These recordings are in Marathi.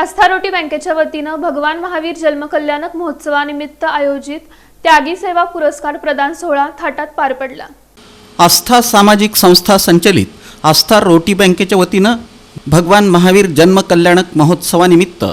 आस्था रोटी बँकेच्या वतीनं भगवान महावीर जन्मकल्याणक महोत्सवानिमित्त आयोजित त्यागी सेवा पुरस्कार प्रदान सोहळा थाटात पार पडला. आस्था सामाजिक संस्था संचलित आस्था रोटी बँकेच्या वतीनं भगवान महावीर जन्म कल्याणक महोत्सवानिमित्त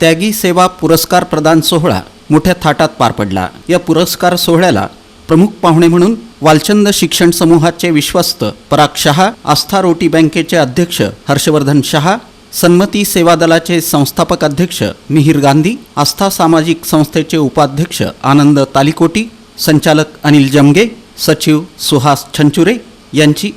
त्यागी सेवा पुरस्कार प्रदान सोहळा मोठ्या थाटात पार पडला. या पुरस्कार सोहळ्याला प्रमुख पाहुणे म्हणून वालचंद शिक्षण समूहाचे विश्वस्त पराग शहा आस्था रोटी बँकेचे अध्यक्ष हर्षवर्धन शहा सन्मती सेवा दलाचे संस्थापक अध्यक्ष मिहिर गांधी आस्था सामाजिक संस्थेचे उपाध्यक्ष आनंद तालिकोटी संचालक अनिल जमगे सचिव सुहास छंचुरे यांची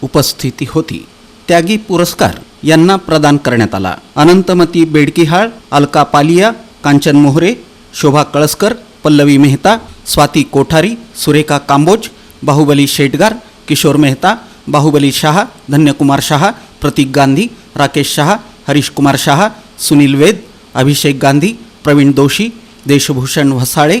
उपस्थिती होती. त्यागी पुरस्कार यांना प्रदान करण्यात आला. अनंतमती बेडकिहाळ अलका पालिया कांचन मोहरे शोभा कळसकर पल्लवी मेहता स्वाती कोठारी सुरेखा कांबोज बाहुबली शेटगार किशोर मेहता बाहुबली शहा धन्यकुमार शहा प्रतीक गांधी राकेश शहा हरीश कुमार शहा सुनील वेद अभिषेक गांधी प्रवीण दोशी देशभूषण वसाळे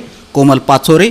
कोमल पाचोरे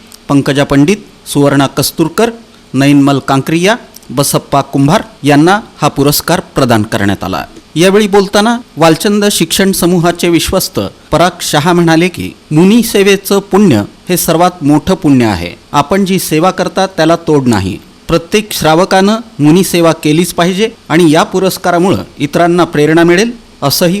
पंकजा पंडित सुवर्णा कस्तुरकर नयनमल कांक्रिया बसप्पा कुंभार यांना हा पुरस्कार प्रदान करण्यात आला. यावेळी बोलताना वालचंद शिक्षण समूहाचे विश्वस्त पराग शहा म्हणाले की मुनी सेवेचं पुण्य हे सर्वात मोठं पुण्य आहे. आपण जी सेवा करता त्याला तोड नाही. प्रत्येक श्रावकानं मुनी सेवा केलीच पाहिजे आणि या पुरस्कारामुळं इतरांना प्रेरणा मिळेल असंही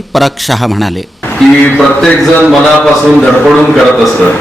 पराग शहा म्हणाले. की प्रत्येक जण मनापासून धडपडून करत असतं.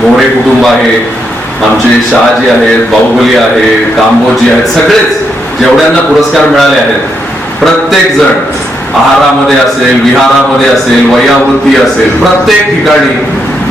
मोरे कुटुंब आहे आमचे शहाजी आहेत बाहुबली आहे कांबोजी आहेत सगळेच जेवढ्यांना पुरस्कार मिळाले आहेत प्रत्येक जण आहारामध्ये असेल विहारामध्ये असेल वयावृत्ती असेल प्रत्येक ठिकाणी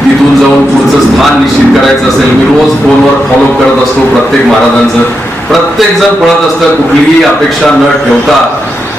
तिथून जाऊन पुढचं स्थान निश्चित करायचं असेल मी रोज फोनवर फॉलो करत असतो प्रत्येक महाराजांचं. प्रत्येक जण पळत असतं कुठलीही अपेक्षा न ठेवता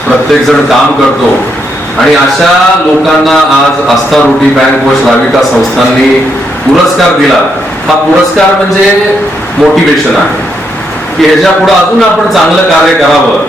प्रत्येक जण काम करतो. आणि अशा लोकांना आज आस्था रोटी बँक व श्राविका संस्थांनी पुरस्कार दिला. हा पुरस्कार म्हणजे मोटिवेशन आहे. की ह्याच्या पुढे अजून आपण चांगलं कार्य करावं.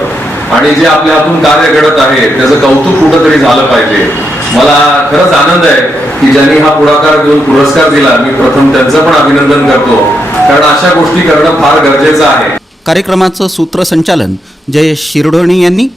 आणि जे आपल्या हातून कार्य घडत आहे त्याचं कौतुक कुठंतरी झालं पाहिजे. मला खरंच आनंद आहे की ज्यांनी हा पुढाकार घेऊन पुरस्कार दिला मी प्रथम त्यांचं पण अभिनंदन करतो. कारण अशा गोष्टी करणं फार गरजेचं आहे. कार्यक्रमाचं सूत्रसंचालन जयेश शिरडोणी यांनी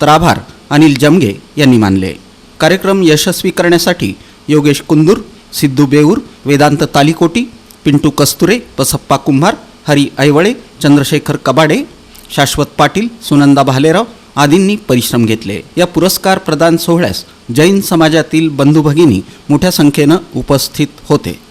तर आभार. अनिल जमगे यांनी मानले. कार्यक्रम यशस्वी करण्यासाठी योगेश कुंदूर सिद्धू बेऊर वेदांत तालिकोटी पिंटू कस्तुरे बसप्पा कुंभार हरी ऐवळे चंद्रशेखर कबाडे शाश्वत पाटील सुनंदा भालेराव आदींनी परिश्रम घेतले. या पुरस्कार प्रदान सोहळ्यास जैन समाजातील बंधू भगिनी मोठ्या संख्येनं उपस्थित होते.